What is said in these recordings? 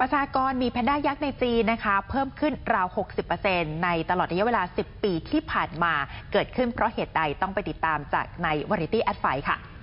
ประชากรมีแพนด้ายักษ์ในจีนนะคะ เพิ่มขึ้นราว 60%ในตลอดระยะเวลา 10 ปีที่ผ่านมา เกิดขึ้นเพราะเหตุใดต้องไปติดตามจากในวาริตี้แอดไฟค่ะความ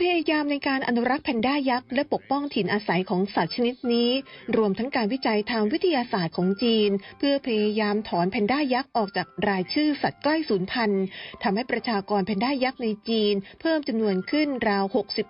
พยายามในการอนุรักษ์แพนด้ายักษ์และปกป้องถิ่นอาศัยของสัตว์ชนิดนี้ รวมทั้งการวิจัยทางวิทยาศาสตร์ของจีน เพื่อพยายามถอนแพนด้ายักษ์ออกจากรายชื่อสัตว์ใกล้สูญพันธุ์ทำให้ประชากรแพนด้ายักษ์ในจีน เพิ่มจำนวนขึ้นราว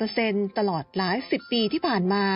60%ตลอดหลายสิบปีที่ผ่านมา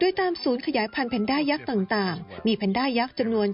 ด้วยตามศูนย์ขยายพันธุ์แพนด้ายักษ์ต่างๆ มีแพนด้ายักษ์จำนวน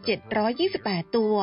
728 ตัว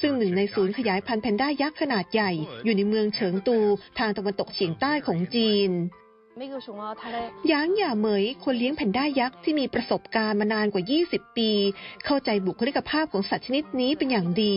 ซึ่งหนึ่งในศูนย์ขยายพันธุ์แพนด้ายักษ์ขนาดใหญ่ อยู่ในเมืองเฉิงตู ทางตะวันตกเฉียงใต้ของจีน ยางหย่าเหมยคนเลี้ยงแพนด้ายักษ์ที่มีประสบการณ์มานานกว่า 20 ปี เข้าใจบุคลิกภาพของสัตว์ชนิดนี้เป็นอย่างดี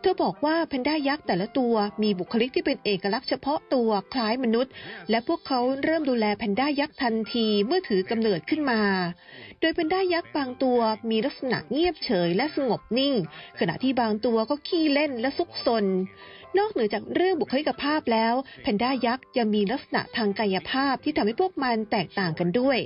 เธอบอกว่าแพนด้ายักษ์แต่ละตัวมีบุคลิกที่เป็นเอกลักษณ์เฉพาะตัวคล้ายมนุษย์ และพวกเขาเริ่มดูแลแพนด้ายักษ์ทันทีเมื่อถือกำเนิดขึ้นมา โดยแพนด้ายักษ์บางตัวมีลักษณะเงียบเฉยและสงบนิ่ง ขณะที่บางตัวก็ขี้เล่นและซุกซน นอกเหนือจากเรื่องบุคลิกภาพแล้วแพนด้ายักษ์ยังมีลักษณะทางกายภาพที่ทำให้พวกมันแตกต่างกันด้วย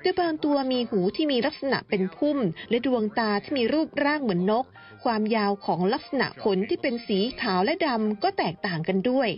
โดยบางตัวมีหูที่มีลักษณะเป็นพุ่ม และดวงตาที่มีรูปร่างเหมือนนก ความยาวของลักษณะขนที่เป็นสีขาวและดำก็แตกต่างกันด้วย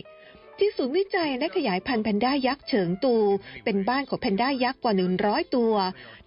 ที่ศูนย์วิจัยและขยายพันธุ์แพนด้ายักษ์เฉิงตู เป็นบ้านของแพนด้ายักษ์กว่า 100 ตัว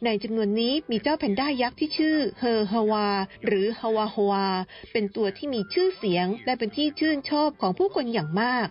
ในจำนวนนี้มีเจ้าแพนด้ายักษ์ที่ชื่อเฮอฮาวา หรือฮาวาฮาวา เป็นตัวที่มีชื่อเสียง และเป็นที่ชื่นชอบของผู้คนอย่างมาก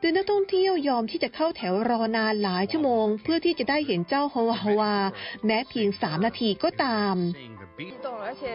โดยนักท่องเที่ยวยอมที่จะเข้าแถวรอนานหลายชั่วโมง เพื่อที่จะได้เห็นเจ้าฮาวาฮาวา แม้เพียง 3 นาทีก็ตาม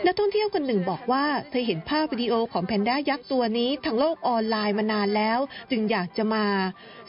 นักท่องเที่ยวคนหนึ่งบอกว่า เธอเห็นภาพวิดีโอของแพนด้ายักษ์ตัวนี้ทางโลกออนไลน์มานานแล้ว จึงอยากจะมา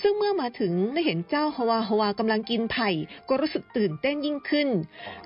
ซึ่งเมื่อมาถึงได้เห็นเจ้าฮวาฮวากำลังกินไผ่ ก็รู้สึกตื่นเต้นยิ่งขึ้น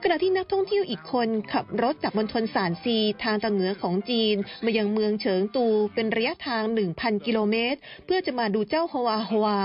ขณะที่นักท่องเที่ยวอีกคนขับรถจากมณฑลสานซีทางตะเหนือของจีน มายังเมืองเฉิงตูเป็นระยะทาง 1,000 กิโลเมตร เพื่อจะมาดูเจ้าฮวาฮวา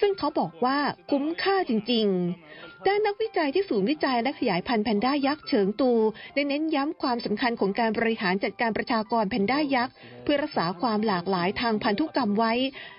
ซึ่งเขาบอกว่าคุ้มค่าจริงๆด้านนักวิจัยที่ศูนย์วิจัยและขยายพันธุ์แพนด้ายักษ์เฉิงตูได้เน้นย้ำความสำคัญของการบริหารจัดการประชากรแพนด้ายักษ์ เพื่อรักษาความหลากหลายทางพันธุกรรมไว้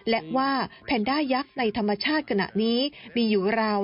และว่าแพนด้ายักษ์ในธรรมชาติขณะนี้มีอยู่ราว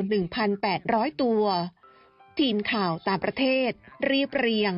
1,800 ตัว ทีมข่าวต่างประเทศ รีบเรียง